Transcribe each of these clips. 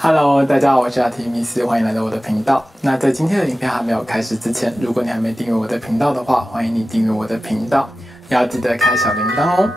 Hello，大家好，我是阿提米斯，欢迎来到我的频道。那在今天的影片还没有开始之前，如果你还没订阅我的频道的话，欢迎你订阅我的频道，要记得开小铃铛哦。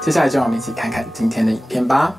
接下来就让我们一起看看今天的影片吧。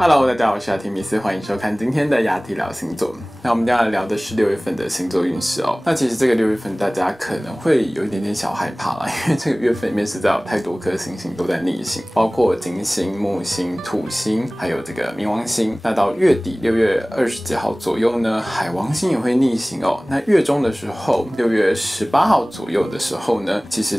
Hello，大家好，我是亚提米斯，欢迎收看今天的雅提聊星座。那我们今天要聊的是六月份的星座运势哦。那其实这个六月份大家可能会有一点点小害怕啦，因为这个月份里面实在有太多颗星星都在逆行，包括金星、木星、土星，还有这个冥王星。那到月底六月二十几号左右呢，海王星也会逆行哦。那月中的时候，六月十八号左右的时候呢，其实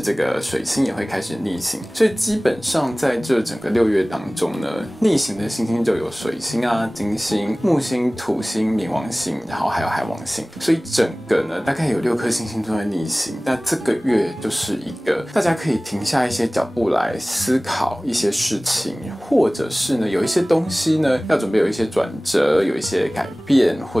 这个水星也会开始逆行。所以基本上在这整个六月当中呢，逆行的星星就就有水星啊、金星、木星、土星、冥王星，然后还有海王星。所以整个呢，大概有六颗星星都在逆行。那这个月就是一个大家可以停下一些脚步来思考一些事情，或者是呢有一些东西呢要准备有一些转折、有一些改变，或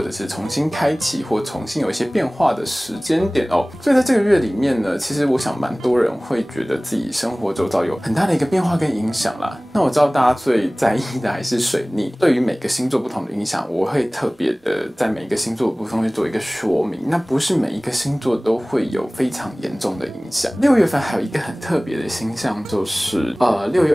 者是重新开启或重新有一些变化的时间点哦。所以在这个月里面呢，其实我想蛮多人会觉得自己生活周遭有很大的一个变化跟影响啦。那我知道大家最在意的还是水逆。对于每个星座不同的影响，我会特别的在每一个星座的部分会做一个说明。那不是每一个星座都会有非常严重的影响。六月份还有一个很特别的星象，就是呃六月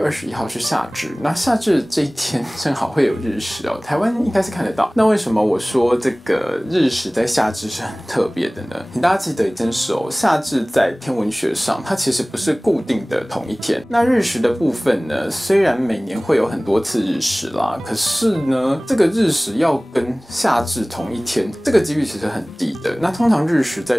二十一号是夏至。那夏至这一天正好会有日食哦，台湾应该是看得到。那为什么我说这个日食在夏至是很特别的呢？请大家记得一件事哦，夏至在天文学上它其实不是固定的同一天。那日食的部分呢，虽然每年会有很多次日食啦，可是呢，这个日食要跟夏至同一天，这个几率其实很低的。那通常日食在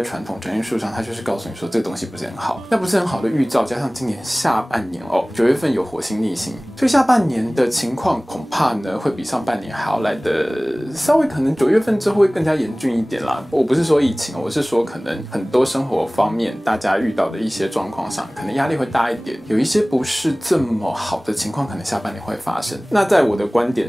传统占星术上，它就是告诉你说这个东西不是很好，那不是很好的预兆。加上今年下半年哦，九月份有火星逆行，所以下半年的情况恐怕呢会比上半年还要来的稍微可能九月份之后会更加严峻一点啦。我不是说疫情，我是说可能很多生活方面大家遇到的一些状况上，可能压力会大一点，有一些不是这么好的情况，可能下半年会发生。那在我的观点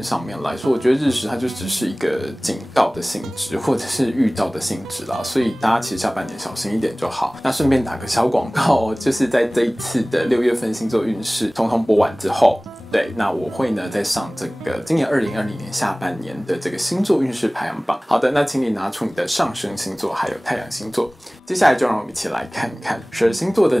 上。面来说，我觉得日食它就只是一个警告的性质，或者是预兆的性质啦，所以大家其实下半年小心一点就好。那顺便打个小广告哦，就是在这一次的六月份星座运势通通播完之后，对，那我会呢再上这个今年二零二零年下半年的这个星座运势排行榜。好的，那请你拿出你的上升星座还有太阳星座，接下来就让我们一起来看一看十二星座的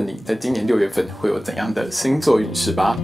你在今年六月份会有怎样的星座运势吧。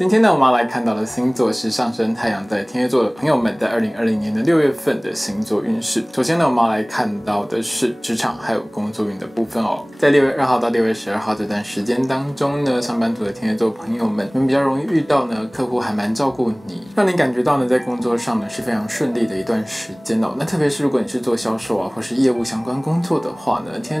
今天呢，我们要来看到的星座是上升太阳在天蝎座的朋友们在二零二零年的六月份的星座运势。首先呢，我们要来看到的是职场还有工作运的部分哦。在六月二号到六月十二号这段时间当中呢，上班族的天蝎座朋友们，你们比较容易遇到呢，客户还蛮照顾你，让你感觉到呢，在工作上呢是非常顺利的一段时间哦。那特别是如果你是做销售啊，或是业务相关工作的话呢，天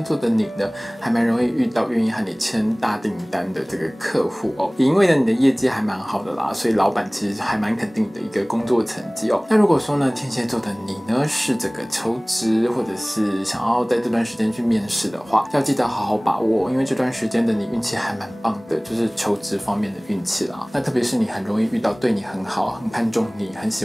蝎座的你呢，还蛮容易遇到愿意和你签大订单的这个客户哦。因为呢，你的业绩还蛮。蛮好的啦，所以老板其实还蛮肯定你的一个工作成绩哦。那如果说呢，天蝎座的你呢是这个求职或者是想要在这段时间去面试的话，要记得好好把握，因为这段时间的你运气还蛮棒的，就是求职方面的运气啦。那特别是你很容易遇到对你很好、很看重你、很喜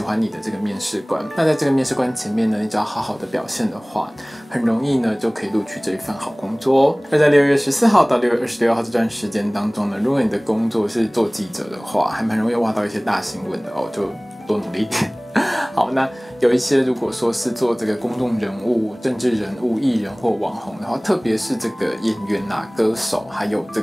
欢你的这个面试官。那在这个面试官前面呢，你只要好好的表现的话，很容易呢就可以录取这一份好工作哦。而在六月十四号到六月二十六号这段时间当中呢，如果你的工作是做记者的话，哇，还蛮容易挖到一些大新闻的哦，就多努力一点。好，那有一些如果说是做这个公众人物、政治人物、艺人或网红的话，特别是这个演员呐、歌手，还有这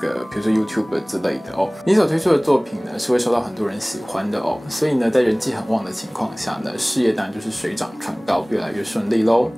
个比如说 YouTube 之类的哦，你所推出的作品呢是会受到很多人喜欢的哦，所以呢，在人气很旺的情况下呢，事业当然就是水涨船高，越来越顺利喽。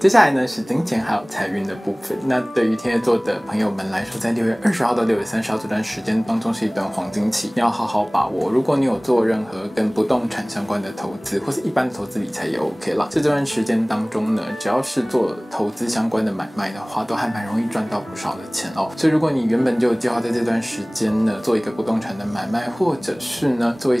接下来呢是金钱还有财运的部分。那对于天蝎座的朋友们来说，在六月二十号到六月三十号这段时间当中是一段黄金期，你要好好把握。如果你有做任何跟不动产相关的投资，或是一般的投资理财也 OK 啦。在这段时间当中呢，只要是做投资相关的买卖的话，都还蛮容易赚到不少的钱哦。所以如果你原本就有计划在这段时间呢做一个不动产的买卖，或者是呢做一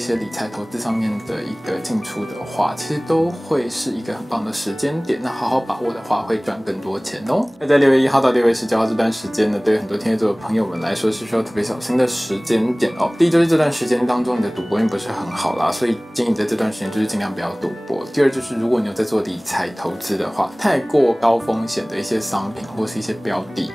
些理财投资上面的一个进出的话，其实都会是一个很棒的时间点。那好好把握。的话会赚更多钱哦。那在六月一号到六月十九号这段时间呢，对于很多天蝎座的朋友们来说是需要特别小心的时间点哦。第一就是这段时间当中你的赌博运不是很好啦，所以建议在这段时间就是尽量不要赌博。第二就是如果你有在做理财投资的话，太过高风险的一些商品或是一些标的。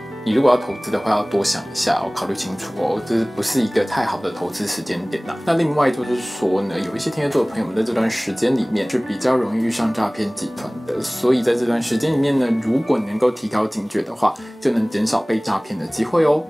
你如果要投资的话，要多想一下哦，考虑清楚哦，这不是一个太好的投资时间点呐。那另外就是说呢，有一些天蝎座的朋友们在这段时间里面是比较容易遇上诈骗集团的，所以在这段时间里面呢，如果能够提高警觉的话，就能减少被诈骗的机会哦。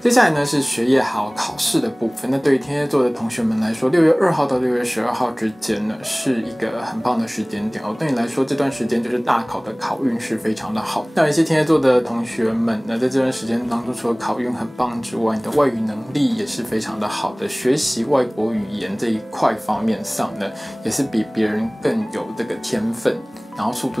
接下来呢是学业好考试的部分。那对于天蝎座的同学们来说，六月二号到六月十二号之间呢，是一个很棒的时间点哦。对你来说，这段时间就是大考的考运是非常的好。那有一些天蝎座的同学们呢，在这段时间当中，除了考运很棒之外，你的外语能力也是非常的好的。学习外国语言这一块方面上呢，也是比别人更有这个天分。然后速度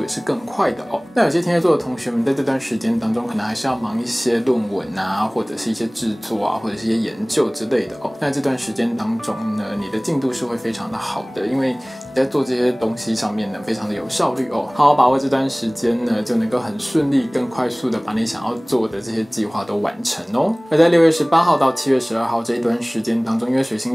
也是更快的哦。那有些天蝎座的同学们在这段时间当中，可能还是要忙一些论文啊，或者是一些制作啊，或者是一些研究之类的哦。那这段时间当中呢，你的进度是会非常的好的，因为你在做这些东西上面呢，非常的有效率哦。好好把握这段时间呢，就能够很顺利、更快速的把你想要做的这些计划都完成哦。而在六月十八号到七月十二号这一段时间当中，因为水星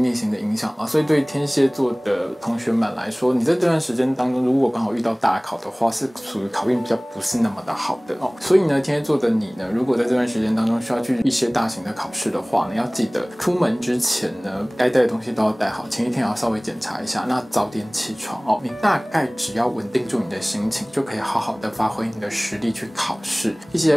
逆行的影响啊，所以对于天蝎座的同学们来说，你在这段时间当中，如果刚好遇到大考的话，是属于考运比较不是那么的好的哦。所以呢，天蝎座的你呢，如果在这段时间当中需要去一些大型的考试的话呢，要记得出门之前呢，该带的东西都要带好，前一天要稍微检查一下。那早点起床哦，你大概只要稳定住你的心情，就可以好好的发挥你的实力去考试，一些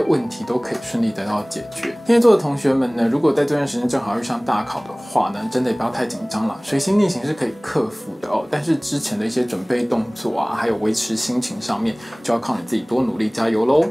问题都可以顺利得到解决。天蝎座的同学们呢，如果在这段时间正好遇上大考的话呢，真的也不要太紧张了，随心逆行是可以克服的哦。但是之前的一些准备动作啊，还有维持心情上面。就要靠你自己多努力，加油喽！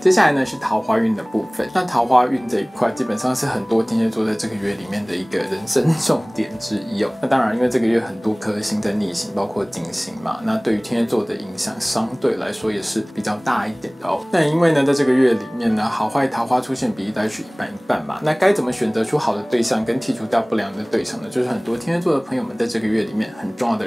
接下来呢是桃花运的部分。那桃花运这一块，基本上是很多天蝎座在这个月里面的一个人生重点之一哦。那当然，因为这个月很多颗星在逆行，包括金星嘛，那对于天蝎座的影响相对来说也是比较大一点的哦。那因为呢，在这个月里面呢，好坏桃花出现比例大概是一半一半嘛。那该怎么选择出好的对象，跟剔除掉不良的对象呢？就是很多天蝎座的朋友们在这个月里面很重要的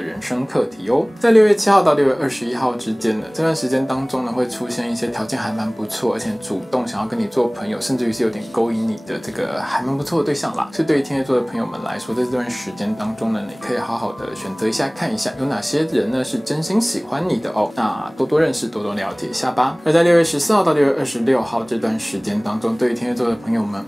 人生课题哦。在六月七号到六月二十一号之间呢，这段时间当中呢，会出现一些条件还蛮不错。而且主动想要跟你做朋友，甚至于是有点勾引你的这个还蛮不错的对象啦。所以对于天蝎座的朋友们来说，在这段时间当中呢，你可以好好的选择一下，看一下有哪些人呢是真心喜欢你的哦。那多多认识，多多了解一下吧。而在六月十四号到六月二十六号这段时间当中，对于天蝎座的朋友们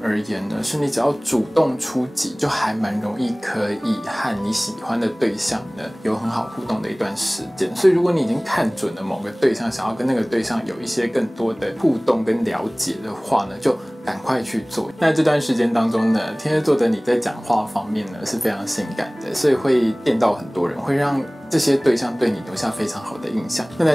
而言呢，是你只要主动出击，就还蛮容易可以和你喜欢的对象呢有很好互动的一段时间。所以如果你已经看准了某个对象，想要跟那个对象有一些更多的互动跟。了解的话呢，就赶快去做。那这段时间当中呢，天蝎座的你在讲话方面呢是非常性感的，所以会电到很多人，会让。这些对象对你留下非常好的印象，那在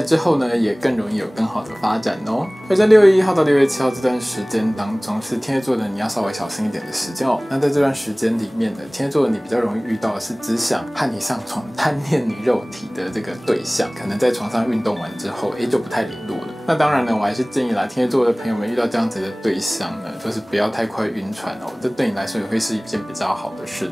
之后呢，也更容易有更好的发展哦。而在六月一号到六月七号这段时间当中，是天蝎座的你要稍微小心一点的时间哦。那在这段时间里面呢，天蝎座的你比较容易遇到的是只想和你上床、贪恋你肉体的这个对象，可能在床上运动完之后，哎，就不太联络了。那当然呢，我还是建议啦，天蝎座的朋友们遇到这样子的对象呢，就是不要太快晕船哦，这对你来说也会是一件比较好的事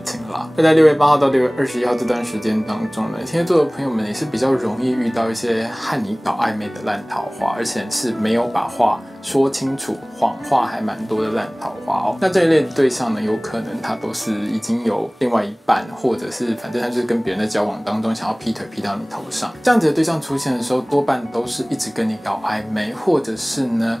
情啦。那在六月八号到六月二十一号这段时间当中呢，天蝎座的朋友们也是比较容易遇到一些和你搞暧昧的烂桃花，而且是没有把话。说清楚，谎话还蛮多的烂桃花哦。那这一类的对象呢，有可能他都是已经有另外一半，或者是反正他就是跟别人的交往当中想要劈腿劈到你头上。这样子的对象出现的时候，多半都是一直跟你搞暧昧，或者是呢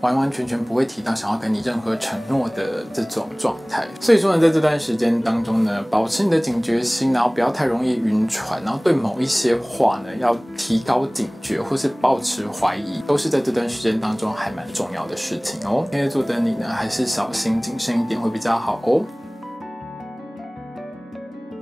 完完全全不会提到想要给你任何承诺的这种状态。所以说呢，在这段时间当中呢，保持你的警觉心，然后不要太容易晕船，然后对某一些话呢要提高警觉，或是保持怀疑，都是在这段时间当中还蛮重要。的事情哦，天蝎座的你呢，还是小心谨慎一点会比较好哦。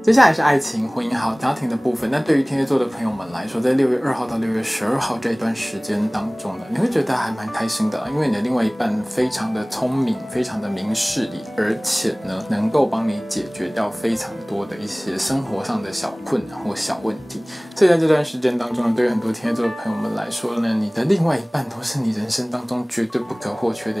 接下来是爱情、婚姻还有家庭的部分。那对于天蝎座的朋友们来说，在六月二号到六月十二号这一段时间当中呢，你会觉得还蛮开心的，因为你的另外一半非常的聪明，非常的明事理，而且呢，能够帮你解决掉非常多的一些生活上的小困难或小问题。所以在这段时间当中呢，对于很多天蝎座的朋友们来说呢，你的另外一半都是你人生当中绝对不可或缺的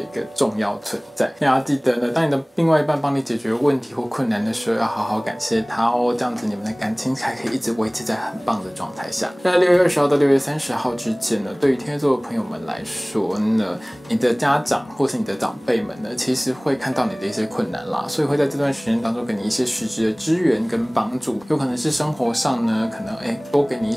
一个重要存在。你要记得呢，当你的另外一半帮你解决问题或困难的时候，要好好感谢他。哦，这样子你们的感情才可以一直维持在很棒的状态下。在六月二十号到六月三十号之间呢，对于天蝎座的朋友们来说呢，你的家长或是你的长辈们呢，其实会看到你的一些困难啦，所以会在这段时间当中给你一些实质的支援跟帮助，有可能是生活上呢，可能哎多给你一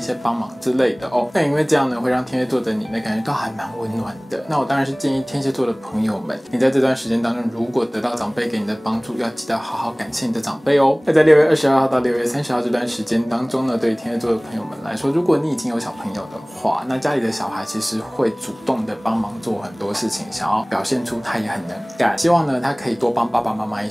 些帮忙之类的哦。那因为这样呢，会让天蝎座的你呢感觉到还蛮温暖的。那我当然是建议天蝎座的朋友们，你在这段时间当中，如果得到长辈给你的帮助，要记得好好感谢你的长辈哦。那在六月二十二到六月三十号这段时间当中呢，对天蝎座的朋友们来说，如果你已经有小朋友的话，那家里的小孩其实会主动的帮忙做很多事情，想要表现出他也很能干，希望呢他可以多帮爸爸妈妈一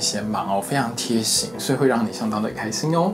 些忙哦，非常贴心，所以会让你相当的开心哦。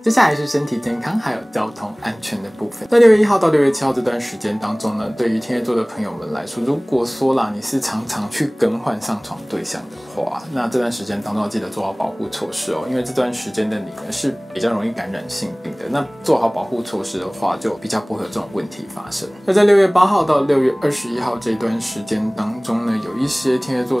接下来是身体健康还有交通安全的部分。在六月一号到六月七号这段时间当中呢，对于天蝎座的朋友们来说，如果说啦你是常常去更换上床对象的话，那这段时间当中要记得做好保护措施哦，因为这段时间的你呢是比较容易感染性病的。那做好保护措施的话，就比较不会有这种问题发生。那在六月八号到六月二十一号这段时间当中呢，有一些天蝎座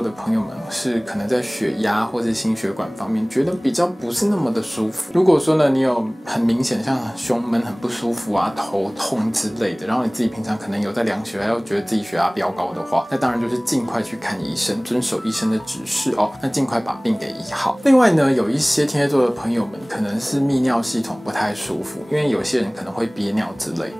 的朋友们是可能在血压或者心血管方面觉得比较不是那么的舒服。如果说呢你有有很明显，像胸闷、很不舒服啊、头痛之类的，然后你自己平常可能有在量血压，又觉得自己血压飙高的话，那当然就是尽快去看医生，遵守医生的指示哦。那尽快把病给医好。另外呢，有一些天蝎座的朋友们可能是泌尿系统不太舒服，因为有些人可能会憋尿之类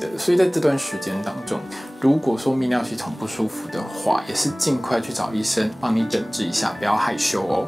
的，所以在这段时间当中，如果说泌尿系统不舒服的话，也是尽快去找医生帮你诊治一下，不要害羞哦。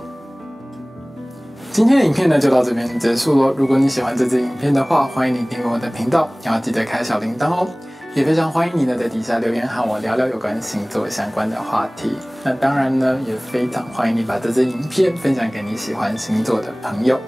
今天的影片呢就到这边结束了。如果你喜欢这支影片的话，欢迎你订阅我的频道，也要记得开小铃铛哦。也非常欢迎你呢在底下留言和我聊聊有关星座相关的话题。那当然呢，也非常欢迎你把这支影片分享给你喜欢星座的朋友。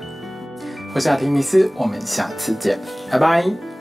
我是阿提米斯，我们下次见，拜拜。